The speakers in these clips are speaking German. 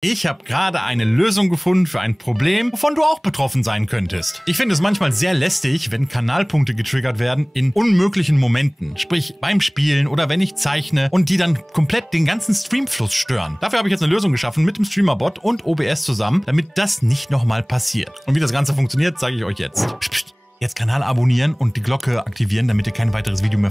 Ich habe gerade eine Lösung gefunden für ein Problem, wovon du auch betroffen sein könntest. Ich finde es manchmal sehr lästig, wenn Kanalpunkte getriggert werden in unmöglichen Momenten, sprich beim Spielen oder wenn ich zeichne und die dann komplett den ganzen Streamfluss stören. Dafür habe ich jetzt eine Lösung geschaffen mit dem Streamerbot und OBS zusammen, damit das nicht nochmal passiert. Und wie das Ganze funktioniert, zeige ich euch jetzt. Psst, psst. Jetzt Kanal abonnieren und die Glocke aktivieren, damit ihr kein weiteres Video mehr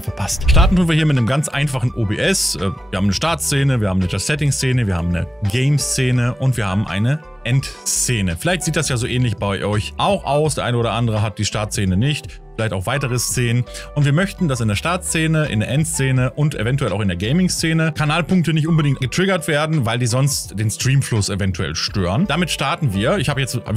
verpasst. Starten tun wir hier mit einem ganz einfachen OBS. Äh, wir haben eine Startszene, wir haben eine Just Setting Szene, wir haben eine Game Szene und wir haben eine Endszene. Vielleicht sieht das ja so ähnlich bei euch auch aus. Der eine oder andere hat die Startszene nicht vielleicht auch weitere Szenen. Und wir möchten, dass in der Startszene, in der Endszene und eventuell auch in der Gaming-Szene Kanalpunkte nicht unbedingt getriggert werden, weil die sonst den Streamfluss eventuell stören. Damit starten wir. Ich habe jetzt, wie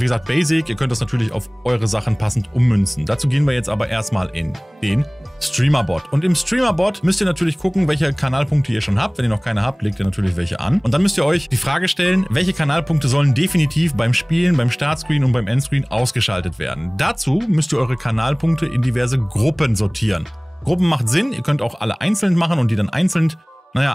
gesagt, Basic. Ihr könnt das natürlich auf eure Sachen passend ummünzen. Dazu gehen wir jetzt aber erstmal in den Streamerbot. Und im Streamerbot müsst ihr natürlich gucken, welche Kanalpunkte ihr schon habt. Wenn ihr noch keine habt, legt ihr natürlich welche an. Und dann müsst ihr euch die Frage stellen, welche Kanalpunkte sollen definitiv beim Spielen, beim Startscreen und beim Endscreen ausgeschaltet werden. Dazu müsst ihr eure Kanalpunkte in diverse Gruppen sortieren. Gruppen macht Sinn, ihr könnt auch alle einzeln machen und die dann einzeln, naja,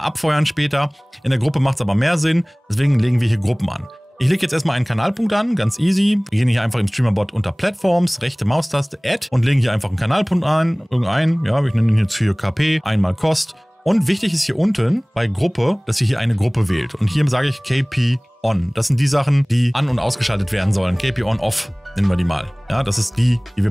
abfeuern später. In der Gruppe macht es aber mehr Sinn, deswegen legen wir hier Gruppen an. Ich lege jetzt erstmal einen Kanalpunkt an, ganz easy. Wir gehen hier einfach im Streamerbot unter Platforms, rechte Maustaste, Add und legen hier einfach einen Kanalpunkt an, irgendeinen, ja, ich nenne ihn jetzt hier KP, einmal Kost. Und wichtig ist hier unten bei Gruppe, dass ihr hier eine Gruppe wählt. Und hier sage ich KP On. Das sind die Sachen, die an- und ausgeschaltet werden sollen. KP On Off nennen wir die mal. Ja, das ist die, die wir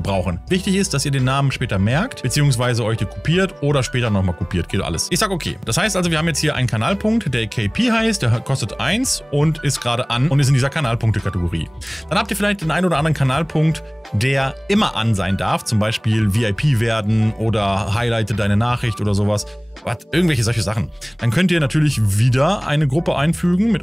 brauchen. Wichtig ist, dass ihr den Namen später merkt, beziehungsweise euch die kopiert oder später nochmal kopiert. Geht alles. Ich sag okay. Das heißt also, wir haben jetzt hier einen Kanalpunkt, der KP heißt, der kostet 1 und ist gerade an und ist in dieser Kanalpunkte-Kategorie. Dann habt ihr vielleicht den einen oder anderen Kanalpunkt, der immer an sein darf, zum Beispiel VIP werden oder highlighte deine Nachricht oder sowas. Was, irgendwelche solche Sachen. Dann könnt ihr natürlich wieder eine Gruppe einfügen mit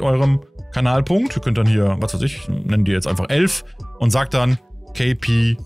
eurem Kanalpunkt. Ihr könnt dann hier, was weiß ich, nennen die jetzt einfach 11 und sagt dann KP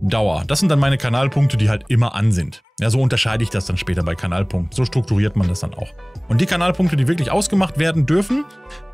Dauer. Das sind dann meine Kanalpunkte, die halt immer an sind. Ja, so unterscheide ich das dann später bei Kanalpunkten. So strukturiert man das dann auch. Und die Kanalpunkte, die wirklich ausgemacht werden dürfen,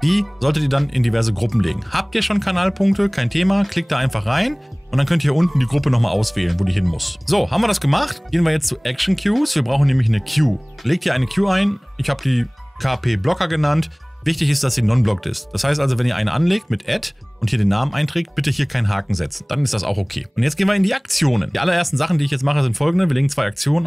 die solltet ihr dann in diverse Gruppen legen. Habt ihr schon Kanalpunkte? Kein Thema. Klickt da einfach rein und dann könnt ihr hier unten die Gruppe nochmal auswählen, wo die hin muss. So, haben wir das gemacht? Gehen wir jetzt zu Action Queues. Wir brauchen nämlich eine Queue. Legt ihr eine Queue ein. Ich habe die KP Blocker genannt. Wichtig ist, dass sie non-blocked ist. Das heißt also, wenn ihr eine anlegt mit Add und hier den Namen einträgt, bitte hier keinen Haken setzen. Dann ist das auch okay. Und jetzt gehen wir in die Aktionen. Die allerersten Sachen, die ich jetzt mache, sind folgende. Wir legen zwei Aktionen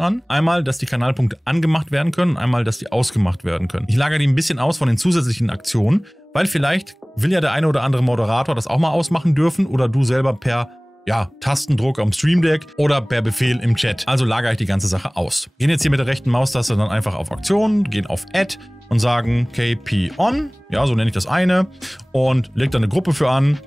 an. Einmal, dass die Kanalpunkte angemacht werden können einmal, dass die ausgemacht werden können. Ich lagere die ein bisschen aus von den zusätzlichen Aktionen, weil vielleicht will ja der eine oder andere Moderator das auch mal ausmachen dürfen oder du selber per ja, Tastendruck am Stream Deck oder per Befehl im Chat. Also lagere ich die ganze Sache aus. Gehen jetzt hier mit der rechten Maustaste dann einfach auf Aktionen, gehen auf Add und sagen KP on, ja, so nenne ich das eine und leg dann eine Gruppe für an,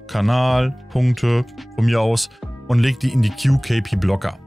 Kanal, Punkte von mir aus und leg die in die Queue KP Blocker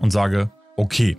und sage okay.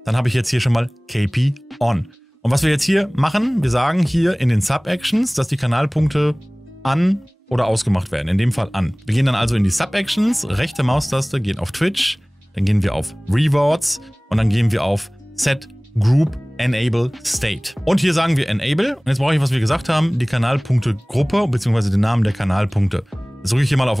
Dann habe ich jetzt hier schon mal KP on. Und was wir jetzt hier machen, wir sagen hier in den Sub-Actions, dass die Kanalpunkte an oder ausgemacht werden. In dem Fall an. Wir gehen dann also in die Sub-Actions, rechte Maustaste, gehen auf Twitch, dann gehen wir auf Rewards und dann gehen wir auf Set Group Enable State. Und hier sagen wir Enable. Und jetzt brauche ich, was wir gesagt haben, die Kanalpunkte Gruppe bzw. den Namen der Kanalpunkte. Jetzt drücke ich hier mal auf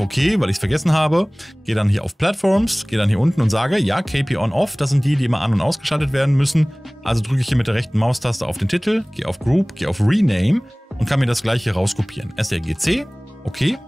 OK, weil ich es vergessen habe. Gehe dann hier auf Platforms, gehe dann hier unten und sage, ja, KP on off, das sind die, die immer an- und ausgeschaltet werden müssen. Also drücke ich hier mit der rechten Maustaste auf den Titel, gehe auf Group, gehe auf Rename und kann mir das gleich hier rauskopieren. SRGC, okay,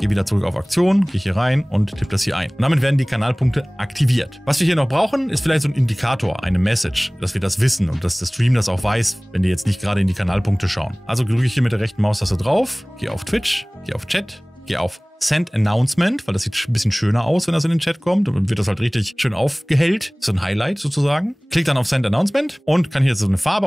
Gehe wieder zurück auf Aktion, gehe hier rein und tippe das hier ein. Und damit werden die Kanalpunkte aktiviert. Was wir hier noch brauchen, ist vielleicht so ein Indikator, eine Message, dass wir das wissen und dass der Stream das auch weiß, wenn die jetzt nicht gerade in die Kanalpunkte schauen. Also drücke ich hier mit der rechten Maustaste drauf, gehe auf Twitch, gehe auf Chat, gehe auf Send Announcement, weil das sieht ein bisschen schöner aus, wenn das in den Chat kommt. Dann wird das halt richtig schön aufgehellt. So ein Highlight sozusagen. Klick dann auf Send Announcement und kann hier so eine Farbe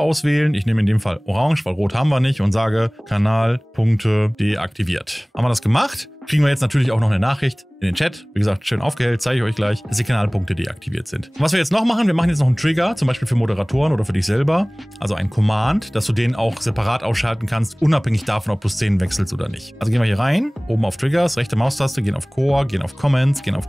auswählen. Ich nehme in dem Fall Orange, weil Rot haben wir nicht und sage Kanalpunkte deaktiviert. Haben wir das gemacht? Kriegen wir jetzt natürlich auch noch eine Nachricht in den Chat. Wie gesagt, schön aufgehellt, zeige ich euch gleich, dass die Kanalpunkte deaktiviert sind. Was wir jetzt noch machen, wir machen jetzt noch einen Trigger, zum Beispiel für Moderatoren oder für dich selber. Also ein Command, dass du den auch separat ausschalten kannst, unabhängig davon, ob du Szenen wechselst oder nicht. Also gehen wir hier rein, oben auf Triggers, rechte Maustaste, gehen auf Core, gehen auf Comments, gehen auf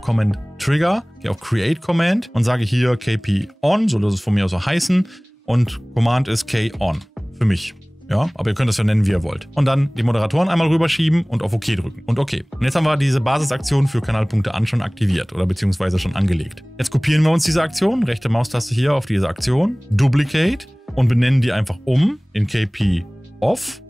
Comment Trigger, gehe auf Create Command und sage hier KP On, so dass es von mir aus so heißen. Und Command ist K On für mich. Ja, aber ihr könnt das ja nennen, wie ihr wollt. Und dann die Moderatoren einmal rüberschieben und auf OK drücken. Und OK. Und jetzt haben wir diese Basisaktion für Kanalpunkte an schon aktiviert oder beziehungsweise schon angelegt. Jetzt kopieren wir uns diese Aktion, rechte Maustaste hier auf diese Aktion, Duplicate und benennen die einfach um in KP Off,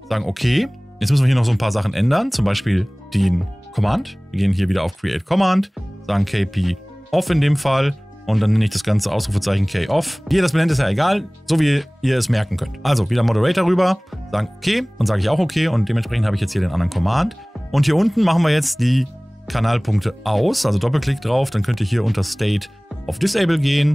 sagen OK. Jetzt müssen wir hier noch so ein paar Sachen ändern, zum Beispiel den Command. Wir gehen hier wieder auf Create Command, sagen KP Off in dem Fall und dann nenne ich das ganze Ausrufezeichen K off. Wie ihr das benennt, ist ja egal, so wie ihr es merken könnt. Also wieder Moderator rüber, sagen okay, dann sage ich auch okay und dementsprechend habe ich jetzt hier den anderen Command. Und hier unten machen wir jetzt die Kanalpunkte aus, also Doppelklick drauf, dann könnt ihr hier unter State auf Disable gehen,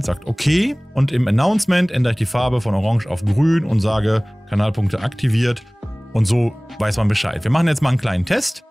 sagt OK und im Announcement ändere ich die Farbe von Orange auf Grün und sage Kanalpunkte aktiviert und so weiß man Bescheid. Wir machen jetzt mal einen kleinen Test.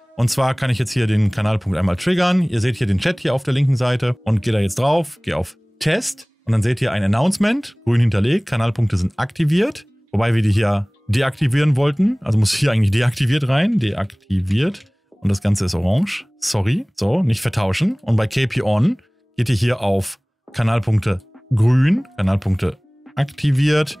Und zwar kann ich jetzt hier den Kanalpunkt einmal triggern. Ihr seht hier den Chat hier auf der linken Seite und gehe da jetzt drauf, gehe auf Test und dann seht ihr ein Announcement, grün hinterlegt, Kanalpunkte sind aktiviert, wobei wir die hier deaktivieren wollten. Also muss hier eigentlich deaktiviert rein, deaktiviert und das Ganze ist orange. Sorry, so, nicht vertauschen. Und bei KP On geht ihr hier auf Kanalpunkte grün, Kanalpunkte aktiviert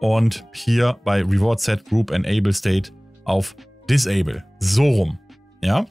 und hier bei Reward Set Group Enable State auf Disable. So rum. Ja.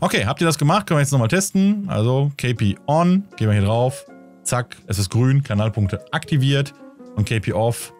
Okay, habt ihr das gemacht? Können wir jetzt nochmal testen. Also KP on, gehen wir hier drauf. Zack, es ist grün, Kanalpunkte aktiviert. Und KP off,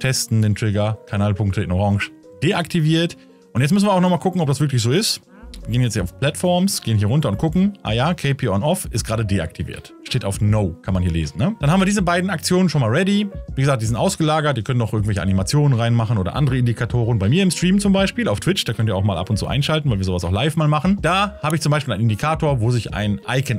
testen den Trigger, Kanalpunkte in orange deaktiviert. Und jetzt müssen wir auch nochmal gucken, ob das wirklich so ist. Gehen jetzt hier auf Platforms, gehen hier runter und gucken. Ah ja, KP on off ist gerade deaktiviert. Steht auf No, kann man hier lesen. Ne? Dann haben wir diese beiden Aktionen schon mal ready. Wie gesagt, die sind ausgelagert. Ihr könnt noch irgendwelche Animationen reinmachen oder andere Indikatoren. Bei mir im Stream zum Beispiel, auf Twitch, da könnt ihr auch mal ab und zu einschalten, weil wir sowas auch live mal machen. Da habe ich zum Beispiel einen Indikator, wo sich ein Icon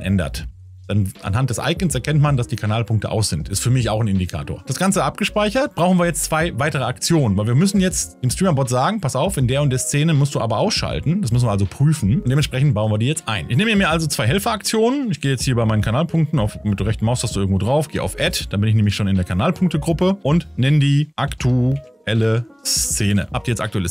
ändert. Dann anhand des Icons erkennt man, dass die Kanalpunkte aus sind. Ist für mich auch ein Indikator. Das Ganze abgespeichert, brauchen wir jetzt zwei weitere Aktionen, weil wir müssen jetzt dem Streamerbot sagen, pass auf, in der und der Szene musst du aber ausschalten. Das müssen wir also prüfen und dementsprechend bauen wir die jetzt ein. Ich nehme mir also zwei Helferaktionen. Ich gehe jetzt hier bei meinen Kanalpunkten auf, mit der rechten Maustaste irgendwo drauf, gehe auf Add, dann bin ich nämlich schon in der Kanalpunktegruppe und nenne die aktuelle Szene. Habt ihr jetzt aktuelle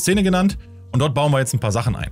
Szene genannt und dort bauen wir jetzt ein paar Sachen ein.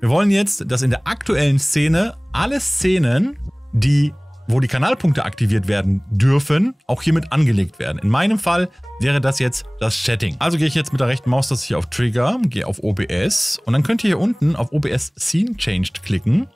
Wir wollen jetzt, dass in der aktuellen Szene alle Szenen, die wo die Kanalpunkte aktiviert werden dürfen, auch hiermit angelegt werden. In meinem Fall wäre das jetzt das Chatting. Also gehe ich jetzt mit der rechten Maustaste hier auf Trigger, gehe auf OBS und dann könnt ihr hier unten auf OBS Scene Changed klicken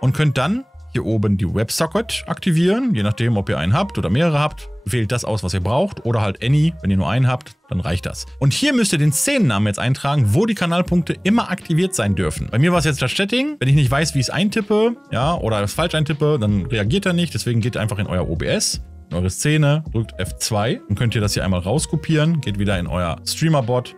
und könnt dann hier oben die WebSocket aktivieren, je nachdem, ob ihr einen habt oder mehrere habt. Wählt das aus, was ihr braucht oder halt Any, wenn ihr nur einen habt, dann reicht das. Und hier müsst ihr den Szenennamen jetzt eintragen, wo die Kanalpunkte immer aktiviert sein dürfen. Bei mir war es jetzt das Setting. Wenn ich nicht weiß, wie ich es eintippe, ja, oder es falsch eintippe, dann reagiert er nicht. Deswegen geht einfach in euer OBS, eure Szene, drückt F2 und könnt ihr das hier einmal rauskopieren, geht wieder in euer Streamer-Bot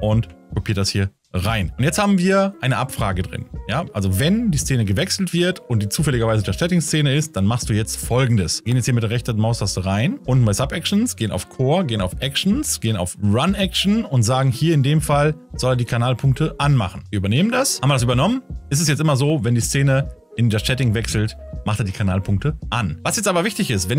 und kopiert das hier rein. Und jetzt haben wir eine Abfrage drin. Ja, also wenn die Szene gewechselt wird und die zufälligerweise der Setting-Szene ist, dann machst du jetzt folgendes. Gehen jetzt hier mit der rechten Maustaste rein, unten bei Sub-Actions, gehen auf Core, gehen auf Actions, gehen auf Run-Action und sagen hier in dem Fall, soll er die Kanalpunkte anmachen. Wir übernehmen das. Haben wir das übernommen? Ist es jetzt immer so, wenn die Szene in das Chatting wechselt, macht er die Kanalpunkte an. Was jetzt aber wichtig ist, wenn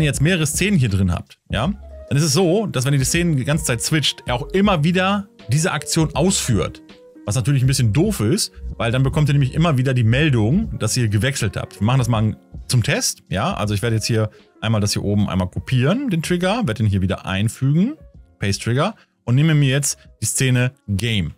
ihr jetzt mehrere Szenen hier drin habt, ja, dann ist es so, dass wenn ihr die Szenen die ganze Zeit switcht, er auch immer wieder diese Aktion ausführt. Was natürlich ein bisschen doof ist, weil dann bekommt ihr nämlich immer wieder die Meldung, dass ihr gewechselt habt. Wir machen das mal zum Test. Ja, also ich werde jetzt hier einmal das hier oben einmal kopieren, den Trigger, werde den hier wieder einfügen, Paste Trigger, und nehme mir jetzt die Szene Game.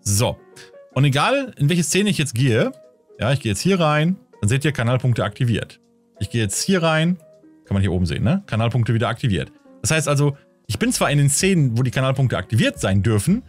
So. Und egal, in welche Szene ich jetzt gehe, ja, ich gehe jetzt hier rein, dann seht ihr Kanalpunkte aktiviert. Ich gehe jetzt hier rein, kann man hier oben sehen, ne? Kanalpunkte wieder aktiviert. Das heißt also, ich bin zwar in den Szenen, wo die Kanalpunkte aktiviert sein dürfen,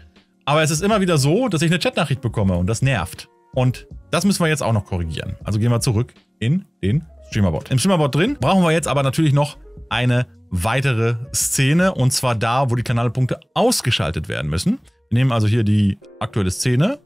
aber es ist immer wieder so, dass ich eine Chatnachricht bekomme und das nervt. Und das müssen wir jetzt auch noch korrigieren. Also gehen wir zurück in den Streamerbot. Im Streamerbot drin brauchen wir jetzt aber natürlich noch eine weitere Szene und zwar da, wo die Kanalpunkte ausgeschaltet werden müssen. Wir nehmen also hier die aktuelle Szene,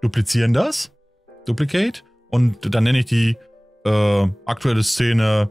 duplizieren das, Duplicate und dann nenne ich die äh, aktuelle Szene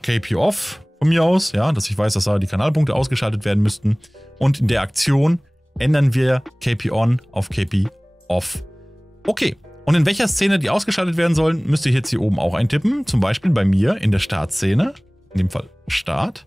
KP off von mir aus, ja, dass ich weiß, dass da die Kanalpunkte ausgeschaltet werden müssten. Und in der Aktion ändern wir KP On auf KP Off. Okay, und in welcher Szene die ausgeschaltet werden sollen, müsst ihr jetzt hier oben auch eintippen. Zum Beispiel bei mir in der Startszene, in dem Fall Start,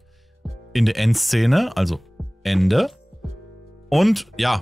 in der Endszene, also Ende. Und ja,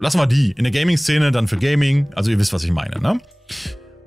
lassen wir die. In der Gaming-Szene dann für Gaming, also ihr wisst, was ich meine, ne?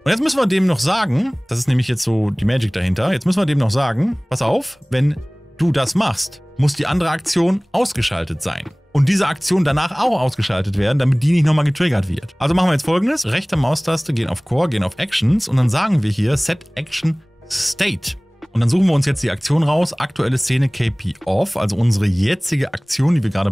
Und jetzt müssen wir dem noch sagen, das ist nämlich jetzt so die Magic dahinter, jetzt müssen wir dem noch sagen, pass auf, wenn du das machst, muss die andere Aktion ausgeschaltet sein und diese Aktion danach auch ausgeschaltet werden, damit die nicht nochmal getriggert wird. Also machen wir jetzt folgendes. Rechte Maustaste, gehen auf Core, gehen auf Actions und dann sagen wir hier Set Action State. Und dann suchen wir uns jetzt die Aktion raus, aktuelle Szene KP Off, also unsere jetzige Aktion, die wir gerade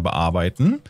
bearbeiten.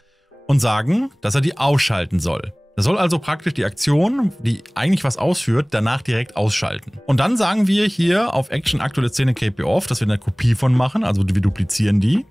und sagen, dass er die ausschalten soll. Er soll also praktisch die Aktion, die eigentlich was ausführt, danach direkt ausschalten. Und dann sagen wir hier auf Action aktuelle Szene KP off, dass wir eine Kopie von machen, also wir duplizieren die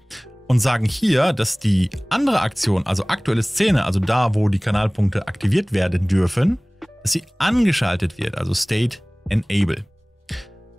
und sagen hier, dass die andere Aktion, also aktuelle Szene, also da, wo die Kanalpunkte aktiviert werden dürfen, dass sie angeschaltet wird, also State Enable.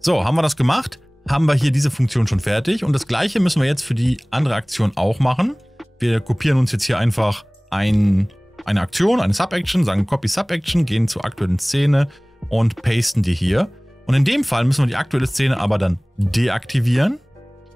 So, haben wir das gemacht, haben wir hier diese Funktion schon fertig und das gleiche müssen wir jetzt für die andere Aktion auch machen. Wir kopieren uns jetzt hier einfach ein, eine Aktion, eine Subaction, sagen Copy Subaction, gehen zur aktuellen Szene und pasten die hier. Und in dem Fall müssen wir die aktuelle Szene aber dann deaktivieren.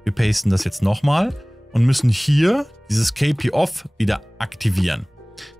Wir pasten das jetzt nochmal und müssen hier dieses KP-Off wieder aktivieren.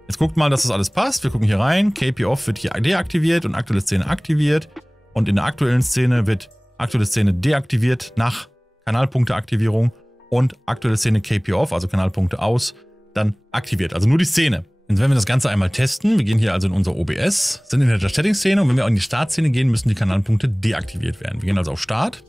Jetzt guckt mal, dass das alles passt. Wir gucken hier rein. KP-Off wird hier deaktiviert und aktuelle Szene aktiviert. Und in der aktuellen Szene wird aktuelle Szene deaktiviert nach Kanalpunkteaktivierung und aktuelle Szene KP-Off, also Kanalpunkte aus, dann aktiviert. Also nur die Szene. Jetzt werden wir das Ganze einmal testen. Wir gehen hier also in unser OBS, sind in der Setting-Szene und wenn wir in die Startszene gehen, müssen die Kanalpunkte deaktiviert werden. Wir gehen also auf Start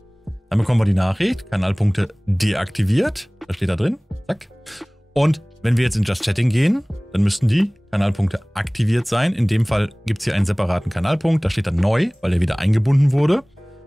dann bekommen wir die Nachricht, Kanalpunkte deaktiviert. Da steht da drin. Zack. Und wenn wir jetzt in Just Chatting gehen, dann müssten die Kanalpunkte aktiviert sein. In dem Fall gibt es hier einen separaten Kanalpunkt. Da steht dann neu, weil er wieder eingebunden wurde.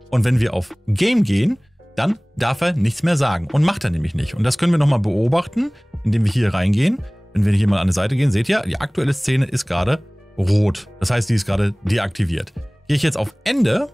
Und wenn wir auf Game gehen, dann darf er nichts mehr sagen. Und macht er nämlich nicht. Und das können wir nochmal beobachten, indem wir hier reingehen. Wenn wir hier mal an die Seite gehen, seht ihr, die aktuelle Szene ist gerade rot. Das heißt, die ist gerade deaktiviert. Gehe ich jetzt auf Ende,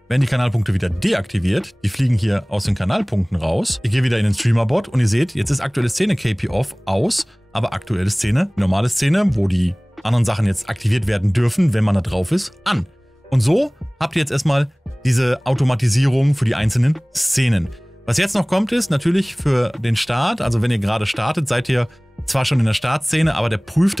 werden die Kanalpunkte wieder deaktiviert. Die fliegen hier aus den Kanalpunkten raus. Ich gehe wieder in den Streamer-Bot und ihr seht, jetzt ist aktuelle Szene KP off aus, aber aktuelle Szene, normale Szene, wo die anderen Sachen jetzt aktiviert werden dürfen, wenn man da drauf ist, an. Und so habt ihr jetzt erstmal diese Automatisierung für die einzelnen Szenen. Was jetzt noch kommt, ist natürlich für den Start, also wenn ihr gerade startet, seid ihr zwar schon in der Startszene, aber der prüft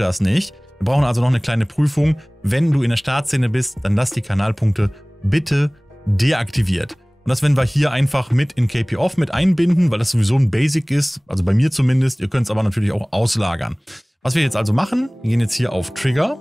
das nicht. Wir brauchen also noch eine kleine Prüfung. Wenn du in der Startszene bist, dann lass die Kanalpunkte bitte deaktiviert. Und das werden wir hier einfach mit in KP-Off mit einbinden, weil das sowieso ein Basic ist, also bei mir zumindest. Ihr könnt es aber natürlich auch auslagern. Was wir jetzt also machen, wir gehen jetzt hier auf Trigger,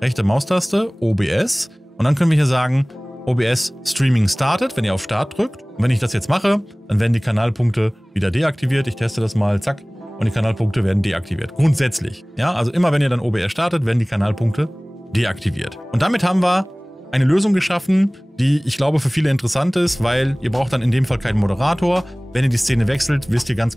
rechte Maustaste, OBS und dann können wir hier sagen, OBS Streaming startet, wenn ihr auf Start drückt. Und wenn ich das jetzt mache, dann werden die Kanalpunkte wieder deaktiviert. Ich teste das mal, zack, und die Kanalpunkte werden deaktiviert. Grundsätzlich. Ja, also immer wenn ihr dann OBS startet, werden die Kanalpunkte deaktiviert. Und damit haben wir eine Lösung geschaffen, die ich glaube für viele interessant ist, weil ihr braucht dann in dem Fall keinen Moderator. Wenn ihr die Szene wechselt, wisst ihr ganz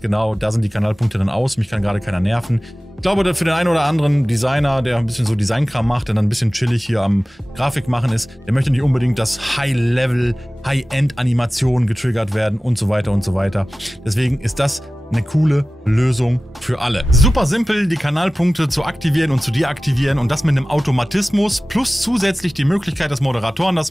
genau, da sind die Kanalpunkte dann aus, mich kann gerade keiner nerven. Ich glaube, für den einen oder anderen Designer, der ein bisschen so Designkram macht, der dann ein bisschen chillig hier am Grafik machen ist, der möchte nicht unbedingt, dass High-Level, High-End-Animationen getriggert werden und so weiter und so weiter. Deswegen ist das eine coole Lösung für alle. Super simpel, die Kanalpunkte zu aktivieren und zu deaktivieren und das mit einem Automatismus plus zusätzlich die Möglichkeit, dass Moderatoren das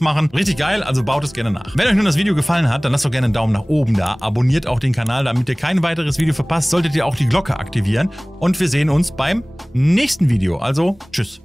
machen. Richtig geil, also baut es gerne nach. Wenn euch nun das Video gefallen hat, dann lasst doch gerne einen Daumen nach oben da, abonniert auch den Kanal, damit ihr kein weiteres Video verpasst, solltet ihr auch die Glocke aktivieren und wir sehen uns beim nächsten Video. Also, tschüss.